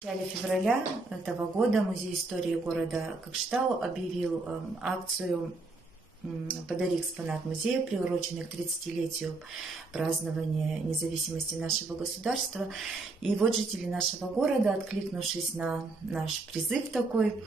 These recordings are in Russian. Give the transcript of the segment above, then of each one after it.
В начале февраля этого года Музей истории города Кокштау объявил эм, акцию «Подари экспонат музея», приуроченный к 30-летию празднования независимости нашего государства. И вот жители нашего города, откликнувшись на наш призыв такой,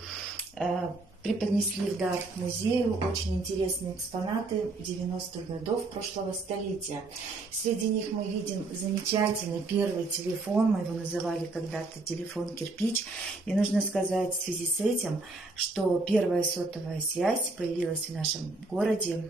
э, преподнесли в дар музею очень интересные экспонаты 90-х годов прошлого столетия. Среди них мы видим замечательный первый телефон, мы его называли когда-то телефон кирпич. И нужно сказать в связи с этим, что первая сотовая связь появилась в нашем городе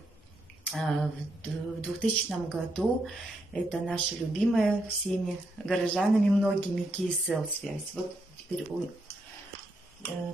а, в 2000 году. Это наша любимая всеми горожанами многими KSL связь. Вот теперь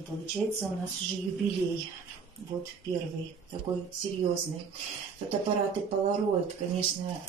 получается у нас уже юбилей. Вот первый, такой серьезный. Фотоаппараты Polaroid, конечно,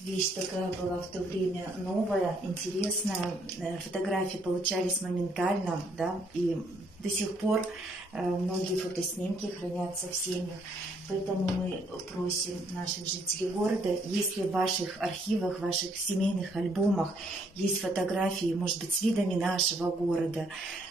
вещь такая была в то время новая, интересная. Э, фотографии получались моментально, да, и до сих пор э, многие фотоснимки хранятся в семьях. Поэтому мы просим наших жителей города, если в ваших архивах, в ваших семейных альбомах есть фотографии, может быть, с видами нашего города,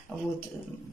вот,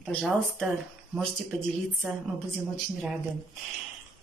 пожалуйста, можете поделиться, мы будем очень рады.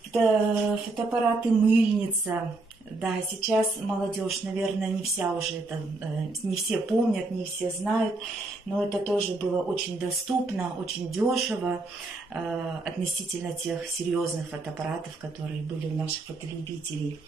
Это фотоаппараты мыльница, да, сейчас молодежь, наверное, не вся уже это, э, не все помнят, не все знают, но это тоже было очень доступно, очень дешево э, относительно тех серьезных фотоаппаратов, которые были у наших фотолюбителей.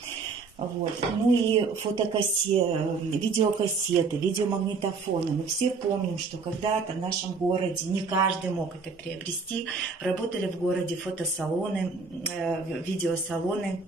Вот. Ну и фотокассеты, видеокассеты, видеомагнитофоны. Мы все помним, что когда-то в нашем городе, не каждый мог это приобрести, работали в городе фотосалоны, э, видеосалоны,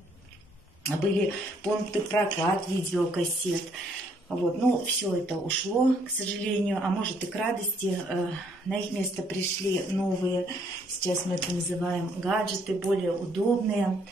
были пункты прокат видеокассет. Вот. Ну, все это ушло, к сожалению, а может и к радости. Э, на их место пришли новые, сейчас мы это называем гаджеты, более удобные.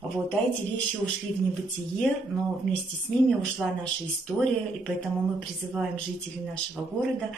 Вот, а эти вещи ушли в небытие, но вместе с ними ушла наша история, и поэтому мы призываем жителей нашего города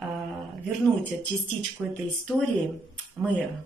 э, вернуть частичку этой истории. Мы а,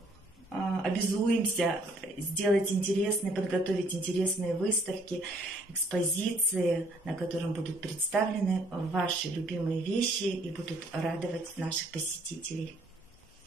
обязуемся сделать интересные, подготовить интересные выставки, экспозиции, на котором будут представлены ваши любимые вещи и будут радовать наших посетителей.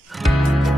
Thank you.